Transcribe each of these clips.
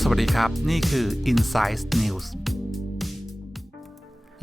สวัสดีครับ นี่คือ Insight News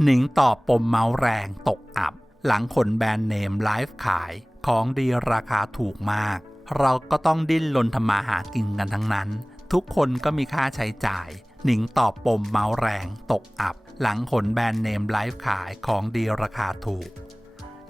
หนิงตอบปมเมาส์แรงตกอับ หลังขนแบรนด์เนมไลฟ์ขายของดีราคาถูกมาก เราก็ต้องดิ้นรนทำมาหากินกันทั้งนั้น ทุกคนก็มีค่าใช้จ่าย หนิงตอบปมเมาส์แรงตกอับ หลังขนแบรนด์เนมไลฟ์ขายของดีราคาถูก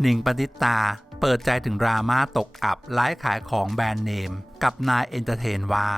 หนิงปณิตา เปิดใจถึงดราม่าตกอับไลฟ์ขายของแบรนด์เนม กับนายเอนเตอร์เทนว่า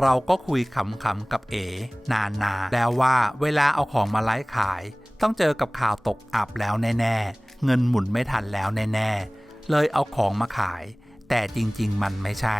เราก็คุยขำๆกับเอ๋นานนา แล้วว่าเวลาเอาของมาไลฟ์ขาย ต้องเจอกับข่าวตกอับแล้วแน่ๆ เงินหมุนไม่ทันแล้วแน่ๆ เลยเอาของมาขาย แต่จริงๆ มันไม่ใช่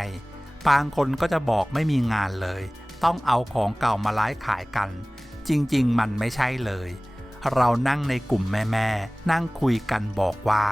บางคนก็จะบอกไม่มีงานเลย ต้องเอาของเก่ามาไลฟ์ขายกัน จริงๆ มันไม่ใช่เลย เรานั่งในกลุ่มแม่ๆนั่งคุยกันบอกว่า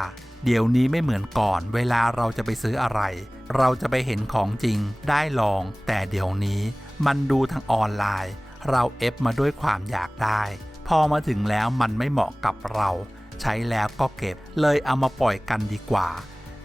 เดี๋ยวนี้ไม่เหมือนก่อน เวลาเราจะไปซื้ออะไร เราจะไปเห็นของจริงได้ลอง แต่เดี๋ยวนี้มันดูทางออนไลน์ เราเอฟมาด้วยความอยากได้ พอมาถึงแล้วมันไม่เหมาะกับเรา ใช้แล้วก็เก็บเลยเอามาปล่อยกันดีกว่า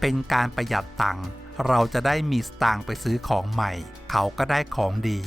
เป็นการประหยัดตังค์เราจะได้มีสตางค์ไปซื้อของใหม่ เขาก็ได้ของดี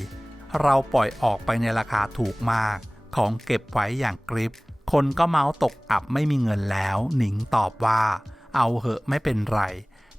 เราปล่อยออกไปในราคาถูกมาก ของเก็บไว้อย่างกริปคนก็เมาส์ตกอับไม่มีเงินแล้ว หนิงตอบว่า เอาเหอะไม่เป็นไร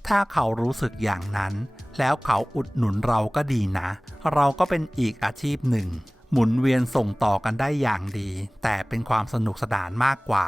ถ้าเขารู้สึกอย่างนั้น แล้วเขาอุดหนุนเราก็ดีนะ เราก็เป็นอีกอาชีพหนึ่ง หมุนเวียนส่งต่อกันได้อย่างดี แต่เป็นความสนุกสนานมากกว่า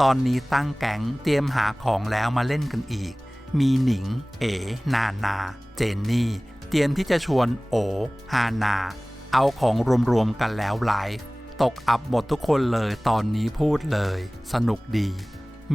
ตอนนี้ตั้งแก๊งเตรียมหาของแล้วมาเล่นกันอีก มีหนิง เอ๋ นานา เจนนี่ เตรียมที่จะชวนโอ ฮานา เอาของรวมๆกันแล้วไลฟ์ตกอับหมดทุกคนเลยตอนนี้พูดเลย สนุกดี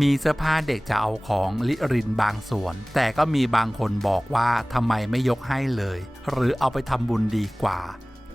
มีเสื้อผ้าเด็กจะเอาของลิรินบางส่วน แต่ก็มีบางคนบอกว่าทำไมไม่ยกให้เลย หรือเอาไปทำบุญดีกว่า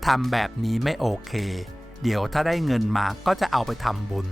ทำแบบนี้ไม่โอเค เดี๋ยวถ้าได้เงินมาก็จะเอาไปทำบุญ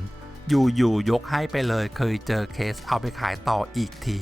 อยู่ๆยกให้ไปเลยเคยเจอเคสเอาไปขายต่ออีกที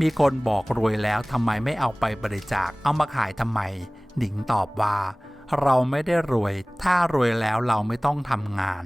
มีคนบอกรวยแล้วทำไมไม่เอาไปบริจาคเอามาขายทำไม หนิงตอบว่า เราไม่ได้รวย ถ้ารวยแล้วเราไม่ต้องทำงาน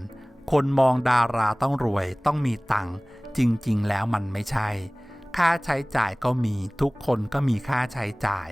คนมองดาราต้องรวยต้องมีตังค์ จริง ๆ แล้วมันไม่ใช่ ค่าใช้จ่ายก็มีทุกคนก็มีค่าใช้จ่าย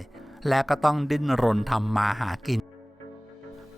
และก็ต้องดิ้นรนทำมาหากิน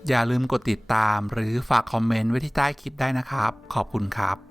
อย่าลืมกดติดตามหรือฝากคอมเมนต์ไว้ที่ใต้คลิปได้นะครับ ขอบคุณครับ